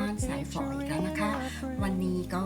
บแม่บ้านสายฝอยอีกแล้วนะคะ วันนี้ก็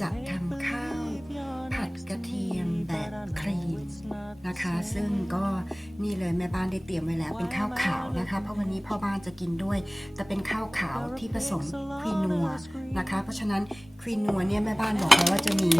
จะทำข้าวผัดกระเทียมแบบครีมนะคะ ซึ่งก็นี่เลยแม่บ้านได้เตรียมไว้แล้วเป็นข้าวขาวนะคะ เพราะวันนี้พ่อบ้านจะกินด้วย แต่เป็นข้าวขาวที่ผสมควีนัวนะคะ เพราะฉะนั้นควีนัวเนี่ยแม่บ้านบอกแล้วว่าจะมี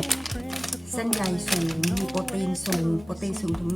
เส้นใยสูง มีโปรตีนสูง โปรตีนสูงถึง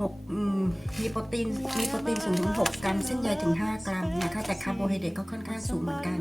6อืมมีโปรตีนมีโปรตีนสูงถึง 6 กรัม เส้นใยถึง 5 กรัมนะคะแต่คาร์โบไฮเดรตก็ค่อนข้างสูงเหมือนกัน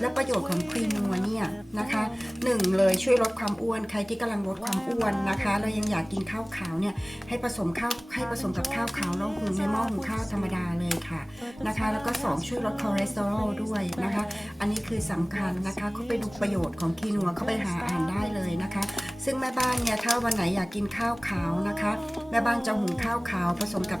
และประโยชน์ของครีนัวเนี่ยนะคะหนึ่งเลยช่วยลดความอ้วน ใครที่กำลังลดความอ้วนนะคะแล้วยังอยากกินข้าวขาวเนี่ยให้ผสมข้าวให้ผสมกับข้าวขาวแล้วหุงในหม้อหุงข้าวธรรมดาเลยค่ะนะคะ แล้วก็สองช่วยลดคอเลสเตอรอลด้วยนะคะ อันนี้คือสำคัญนะคะเขาไปดูประโยชน์ของคีนัวเขาไปหาอ่านได้เลยนะคะ ซึ่งแม่บ้านเนี่ยถ้าวันไหนอยากกินข้าวขาวนะคะ ม่บ้านจะหุงข้าวขาวผสมกับ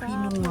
คีนัว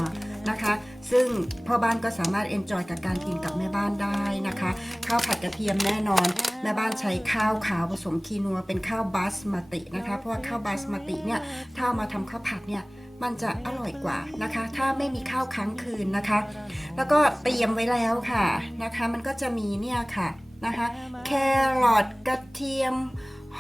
นะคะ ซึ่งพ่อบ้านก็สามารถเอนจอยกับการกินกับแม่บ้านได้นะคะ ข้าวผัดกระเทียมแน่นอน แม่บ้านใช้ข้าวขาวผสมคีนัว เป็นข้าวบาสมาตินะคะ เพราะว่าข้าวบาสมาติเนี่ยถ้ามาทำข้าวผัดเนี่ยมันจะอร่อยกว่านะคะ ถ้าไม่มีข้าวค้างคืนนะคะ แล้วก็เตรียมไว้แล้วค่ะนะคะ มันก็จะมีเนี่ยค่ะนะคะ แครอทกระเทียม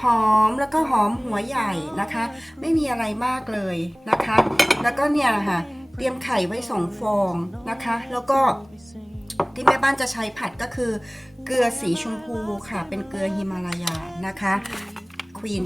หอมแล้วก็หอมหัวใหญ่นะคะ ไม่มีอะไรมากเลยนะคะ แล้วก็เนี่ยค่ะเตรียมไข่ไว้สองฟองนะคะ แล้วก็ที่แม่บ้านจะใช้ผัดก็คือเกลือสีชมพูค่ะ เป็นเกลือฮิมาลายานะคะ ควีน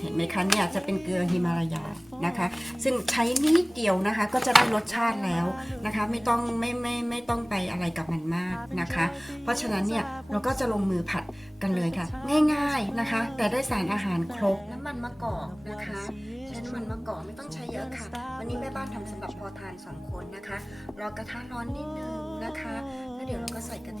เห็นไหมคะเนี่ยจะเป็นเกลือฮิมาลายานะคะ ซึ่งใช้นิดเดียวนะคะก็จะได้รสชาติแล้วนะคะ ไม่ต้องไม่ไม่ไม่ต้องไปอะไรกับมันมากนะคะ เพราะฉะนั้นเนี่ยเราก็จะลงมือผัดกันเลยค่ะ ง่ายๆนะคะ แต่ได้สารอาหารครบน้ำมันมะกอกนะคะใช้น้ำมันมะกอกไม่ต้องใช้เยอะค่ะ วันนี้แม่บ้านทำสำหรับพอทานสองคนนะคะรอกระทะร้อนนิดนึงนะคะแล้วเดี๋ยวเราก็ใส่กระเ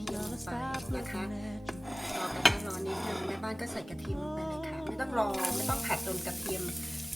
ทียมลงไปนะคะรอกระทะร้อนนิดนึงแม่บ้านก็ใส่กระเทียมลงไปเลยค่ะ ไม่ต้องรอไม่ต้องผัดจนกระเทียม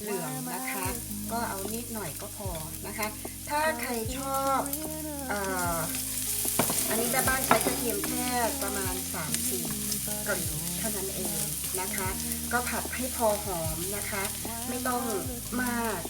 เหลืองนะคะ ก็เอานิดหน่อยก็พอนะคะ ถ้าใครชอบออันนี้แม่บ้านใช้กระเทียมแค่ประมาณ 3-4กลีบเท่านั้นเองนะคะ ก็ผัดให้พอหอมนะคะ ไม่ต้องมาก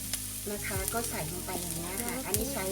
นะคะ ก็ใส่ลงไปอย่างนี้ค่ะ อันนี้ใช้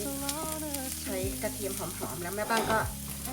ใช้กระเทียมหอมๆแล้วแม่บ้านก็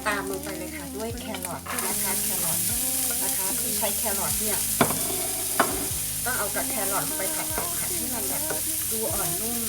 ตามลงไปเลยค่ะด้วยแครอทนะคะแครอทนะคะที่ใช้แครอทเนี่ย ต้องเอากับแครอทไปผัดผัดผัดให้มันแบบดูอ่อนนุ่ม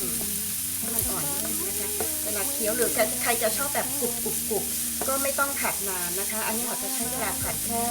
ให้มันอ่อนนุ่มนะคะเวลาเคี้ยวหรือใครจะชอบแบบกรุบกรุบกรุบก็ไม่ต้องผัดนานนะคะ อันนี้เราจะใช้เวลาผัดแค่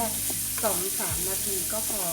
สองสามนาทีก็พอ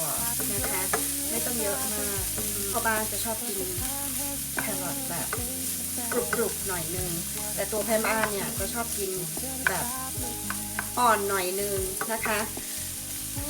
นะคะ ไม่ต้องเยอะมากพราะบ้านจะชอบกินแครอทแบบกรุบๆหน่อยนึงแต่ตัวแพมบ้าเนี่ยจะชอบกินแบบอ่อนหน่อยนึงนะคะ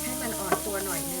ให้มันอ่อนตัวหน่อยนึง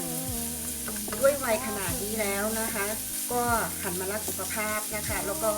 ด้วยวัยขนาดนี้แล้วนะคะ ก็หันมารักสุขภาพนะคะ แล้วก็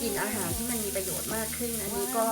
กินอาหารที่มันมีประโยชน์มากขึ้น อันนี้ก็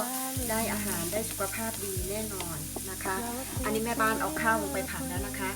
ได้อาหารได้สุขภาพดีแน่นอนนะคะ อันนี้แม่บ้านเอาข้าวลงไปผัดแล้วนะคะ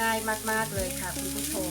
ง่ายมากๆเลยค่ะคุณผู้ชม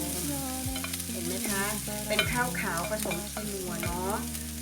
เห็นไหมคะ เป็นข้าวขาวผสมขี้นัวเนาะ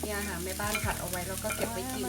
เนี่ยค่ะแม่บ้านผัดเอาไว้แล้วก็เก็บไว้กิน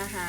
นะคะ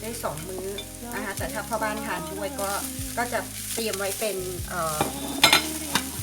ได้สองมื้อนะคะแต่ถ้าพ่อบ้านทานด้วยก็ก็จะเตรียมไว้เป็น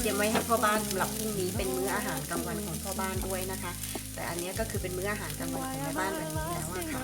เตรียมไว้ให้พ่อบ้านสำหรับพรุ่งนี้เป็นมื้ออาหารกลางวันของพ่อบ้านด้วยนะคะ แต่อันนี้ก็คือเป็นมื้ออาหารกลางวันของแม่บ้านวันนี้แล้วอะค่ะ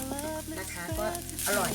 นะคะ ก็อร่อย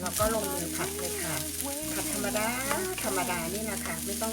เราก็ลงมือผัดเลยค่ะผัดธรรมดาธรรมดานี่นะคะไม่ต้อง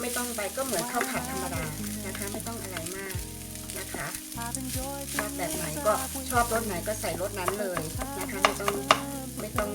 ไม่ต้องไปก็เหมือนข้าวผัดธรรมดานะคะ ไม่ต้องอะไรมากนะคะชอบแบบไหนก็ชอบรสไหนก็ใส่รสนั้นเลยนะคะ ไม่ต้องไม่ต้อง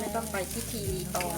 ไม่ต้องไปพิธีรีตอง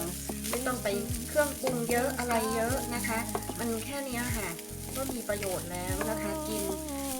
ไม่ต้องไปเครื่องปรุงเยอะอะไรเยอะนะคะ มันแค่นี้ค่ะก็มีประโยชน์แล้วนะคะ กิน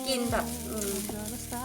กินแบบ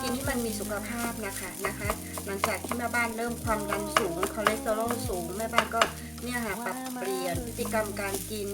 กินที่มันมีสุขภาพนะคะนะคะ หลังจากที่แม่บ้านเริ่มความดันสูงคอเลสเตอรอลสูงแม่บ้านก็เนี่ยค่ะปรับเปลี่ยนพฤติกรรมการกิน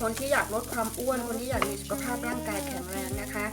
คนที่อยากลดความอ้วนคนที่อยากมีสุขภาพร่างกายแข็งแรงนะคะ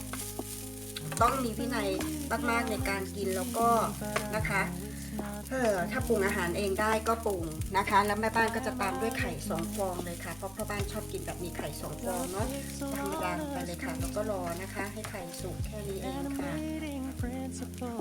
ต้องมีวินัยมากๆในการกินแล้วก็นะคะ เออถ้าปรุงอาหารเองได้ก็ปรุงนะคะ แล้วแม่บ้านก็จะตามด้วยไข่สองฟองเลยค่ะ เพราะพ่อบ้านชอบกินแบบมีไข่สองฟองเนาะธรรมดาลงไปเลยค่ะ แล้วก็รอนะคะ ให้ไข่สุกแค่นี้เองค่ะ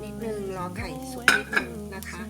นิดนึงรอไข่สุกนิดนึงนะคะ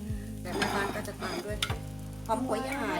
แล้วแม่บ้านก็จะตามด้วยหอมหัวใหญ่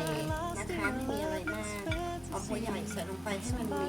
นะคะไม่มีอะไรมากหอมหัวใหญ่ใส่ลงไปให้มันมี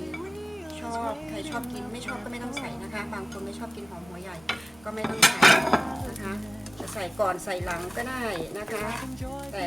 ชอบใครชอบกินไม่ชอบก็ไม่ต้องใส่นะคะ บางคนไม่ชอบกินหอมหัวใหญ่ก็ไม่ต้องใส่นะคะ จะใส่ก่อนใส่หลังก็ได้นะคะ แต่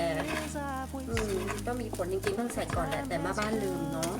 อืมก็มีผลจริงๆต้องใส่ก่อนแหละแต่มาบ้านลืมเนาะ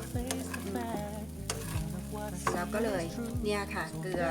แล้วก็เลยเนี่ยค่ะเกลือ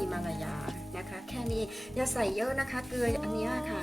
อิมาลายานะคะ แค่นี้อย่าใส่เยอะนะคะ เกลืออันนี้ค่ะ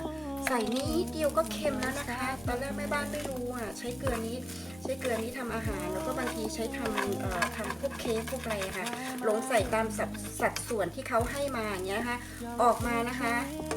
ใส่นิดเดียวก็เค็มแล้วนะคะ ตอนแรกแม่บ้านไม่รู้อะ ใช้เกลือนี้ ใช้เกลือนี้ทำอาหาร แล้วก็บางทีใช้ทำเอ่อทำพวกเค้กพวกอะไรอะค่ะหลงใส่ตามสัดสัดส่วนที่เขาให้มาอย่างเงี้ยนะคะออกมานะคะ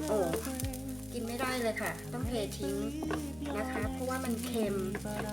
โอ้กินไม่ได้เลยค่ะ ต้องเททิ้งนะคะ เพราะว่ามันเค็ม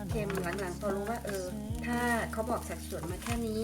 เค็มหลังๆพอรู้ว่าเออ ถ้าเขาบอกสัดส่วนมาแค่นี้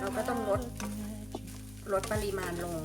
เราก็ต้องลด ลดปริมาณลง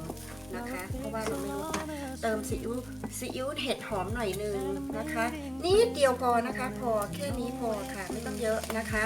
นะคะ เพราะว่าเราไม่รู้ค่ะเติมซีอิ๊วซีอิ๊วเห็ดหอมหน่อยนึงนะคะนิดเดียวพอนะคะ พอแค่นี้พอค่ะ ไม่ต้องเยอะนะคะ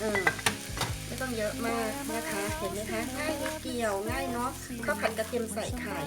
เออไม่ต้องเยอะมากนะคะ เห็นไหมคะง่ายนิดเดียวง่ายเนาะข้าวผัดกระเทียมใส่ไข่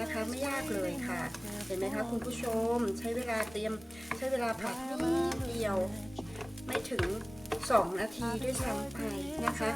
นะคะไม่ยากเลยค่ะ เห็นไหมคะคุณผู้ชมใช้เวลาเตรียมใช้เวลาผัดนิดเดียว ไม่ถึง 2 นาทีด้วยซ้ำไปนะคะ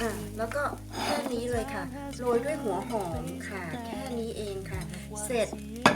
อะแล้วก็แค่นี้เลยค่ะ โรยด้วยหัวหอมค่ะ แค่นี้เองค่ะ เสร็จ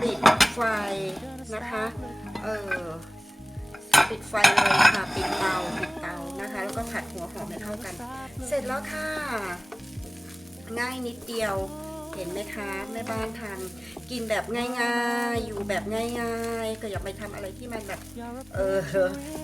ปิดไฟนะคะ เออปิดไฟเลยค่ะ ปิดเตา ปิดเตานะคะ แล้วก็ผัดหัวหอมให้เข้ากัน เสร็จแล้วค่ะ ง่ายนิดเดียว เห็นไหมคะแม่บ้านทำกินแบบง่ายๆ อยู่แบบง่ายๆ ก็อย่าไปทำอะไรที่มันแบบเออ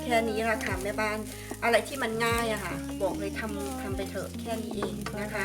แค่นี้ละค่ะแม่บ้านอะไรที่มันง่ายอะค่ะ บอกเลยทำทำไปเถอะแค่นี้เองนะคะ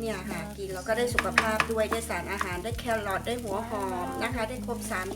เนี่ยค่ะกินแล้วก็ได้สุขภาพด้วยได้สารอาหารได้แครอทได้หัวหอมนะคะ ได้ครบสาร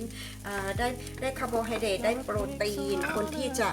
ได้ได้คาร์โบไฮเดรตได้โปรตีน คนที่จะ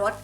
ลด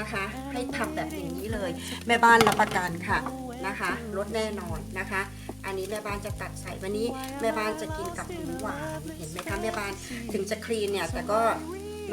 นะคะ ให้ทำแบบอย่างนี้เลย แม่บ้านรับประกันค่ะนะคะลดแน่นอนนะคะ อันนี้แม่บ้านจะตัดใส่วันนี้แม่บ้านจะกินกับหมูหวานเห็นไหมคะแม่บ้านถึงจะคลีนเนี่ยแต่ก็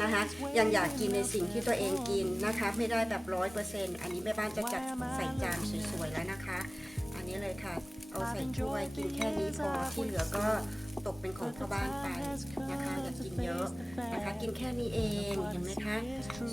นะคะยังอยากกินในสิ่งที่ตัวเองกินนะคะ ไม่ได้แบบร้อยเปอร์เซ็นต์อันนี้แม่บ้านจะจัดใส่จานสวยๆแล้วนะคะ อันนี้เลยค่ะ เอาใส่ถ้วยกินแค่นี้พอที่เหลือก็ตกเป็นของพ่อบ้านไปนะคะอย่ากินเยอะนะคะ กินแค่นี้เองเห็นไหมคะ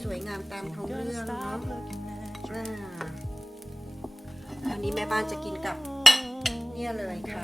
สวยงามตามท้องเรื่องเนาะอ่าอันนี้แม่บ้านจะกินกับ เนี่ยเลยค่ะ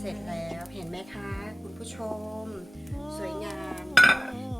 เสร็จแล้วเห็นไหมคะ คุณผู้ชม สวยงาม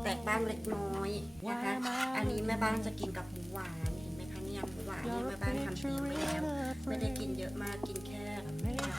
แตกบ้างเล็กน้อยนะคะ อันนี้แม่บ้านจะกินกับหมูหวานเห็นไหมคะเนี่ยหมูหวานเนี่ยแม่บ้านทำเตรียมไว้แล้วไม่ได้กินเยอะมากกินแค่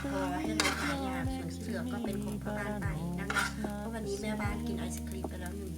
พอให้เราหายยาส่วนที่เหลือก็เป็นของพ่อบ้านไปนะคะเพราะวันนี้แม่บ้านกินไอศครีมไปแล้วหนึ่ง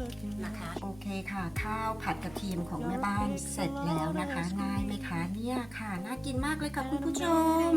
นึ่งถ้วยนะคะ โอเคค่ะ ข้าวผัดกระเทียมของแม่บ้านเสร็จแล้วนะคะ ง่ายไหมคะเนี่ยค่ะ น่ากินมากเลยค่ะคุณผู้ชม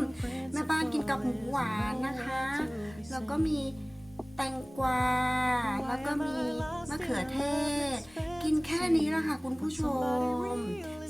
แม่บ้านกินกับหมูหวานนะคะ แล้วก็มีแตงกวา แล้วก็มีมะเขือเทศ กินแค่นี้ละค่ะคุณผู้ชม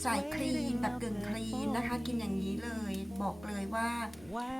ใส่ครีมแบบกึ่งครีมนะคะ กินอย่างนี้เลย บอกเลยว่า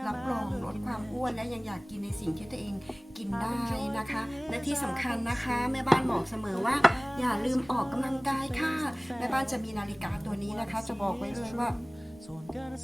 รับรองลดความอ้วนและยังอยากกินในสิ่งที่ตัวเองกินได้นะคะ และที่สำคัญนะคะ แม่บ้านบอกเสมอว่า อย่าลืมออกกำลังกายค่ะ แม่บ้านจะมีนาฬิกาตัวนี้นะคะ จะบอกไว้เลยว่า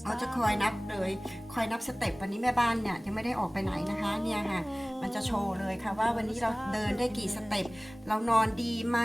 เขาจะคอยนับเลยคอยนับสเต็ปวันนี้แม่บ้านเนี่ยยังไม่ได้ออกไปไหนนะคะเนี่ยค่ะ มันจะโชว์เลยค่ะว่าวันนี้เราเดินได้กี่สเต็ปเรานอนดีไหม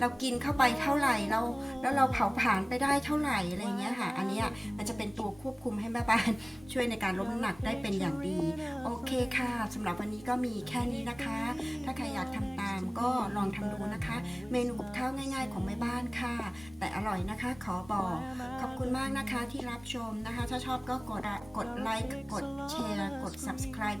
เรากินเข้าไปเท่าไหร่เราแล้วเราเผาผลาญไปได้เท่าไหร่อะไรเงี้ยค่ะ อันนี้มันจะเป็นตัวควบคุมให้แม่บ้าน ช่วยในการลดน้ำหนักได้เป็นอย่างดี โอเคค่ะสำหรับวันนี้ก็มีแค่นี้นะคะ ถ้าใครอยากทำตาม ก็ลองทำดูนะคะ เมนูกับข้าวง่าย ๆ ของแม่บ้านค่ะ แต่อร่อยนะคะ ขอบอก ขอบคุณมากนะคะที่รับชมนะคะ ถ้าชอบก็กดกดไลค์กดแชร์กด subscribe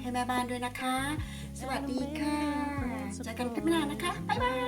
ให้แม่บ้านด้วยนะคะ สวัสดีค่ะเจอกันคลิปหน้านะคะบ๊ายบาย